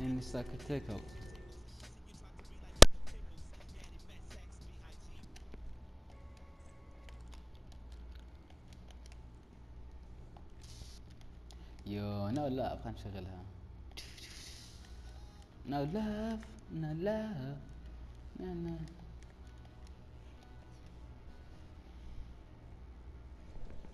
إني ساكت تيكل يو نو لاف خلينا نشغلها. نو لاف نو لاف.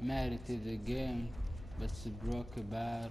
نا نا married to the game بس broke bar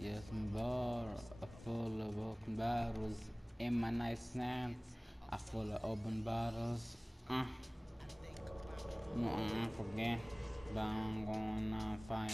yes bar full of broken bottles in my nightstand I full of open bottles uh. no I'm forget but I'm going on fire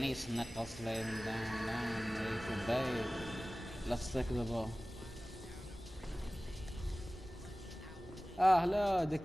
These knuckles laying down down ready for bed let's take the ball Ah, hello, Dick.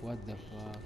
What the fuck?